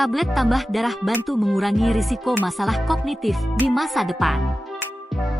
Tablet tambah darah bantu mengurangi risiko masalah kognitif di masa depan.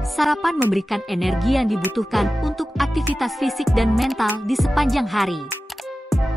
Sarapan memberikan energi yang dibutuhkan untuk aktivitas fisik dan mental di sepanjang hari.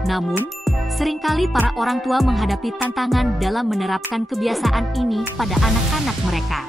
Namun, sering kali para orang tua menghadapi tantangan dalam menerapkan kebiasaan ini pada anak-anak mereka.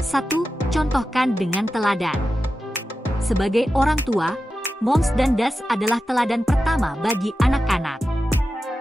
Satu, contohkan dengan teladan. Sebagai orang tua, moms dan dads adalah teladan pertama bagi anak-anak.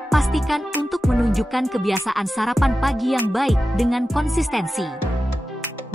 Pastikan untuk menunjukkan kebiasaan sarapan pagi yang baik dengan konsistensi.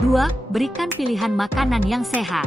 2. Berikan pilihan makanan yang sehat.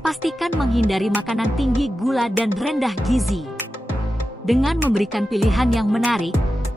Pastikan menghindari makanan tinggi gula dan rendah gizi. Dengan memberikan pilihan yang menarik,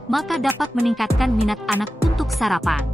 maka dapat meningkatkan minat anak untuk sarapan.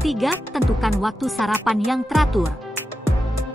3. Tentukan waktu sarapan yang teratur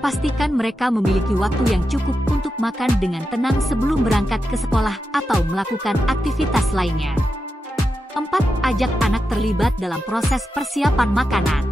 pastikan mereka memiliki waktu yang cukup untuk makan dengan tenang sebelum berangkat ke sekolah atau melakukan aktivitas lainnya. 4. Ajak anak terlibat dalam proses persiapan makanan.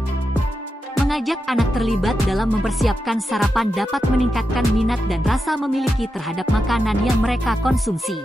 Mengajak anak terlibat dalam mempersiapkan sarapan dapat meningkatkan minat dan rasa memiliki terhadap makanan yang mereka konsumsi.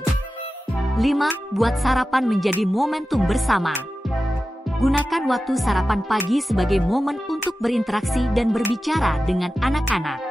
5. Buat sarapan menjadi momentum bersama. Gunakan waktu sarapan pagi sebagai momen untuk berinteraksi dan berbicara dengan anak-anak.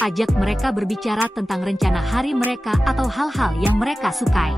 Ajak mereka berbicara tentang rencana hari mereka atau hal-hal yang mereka sukai.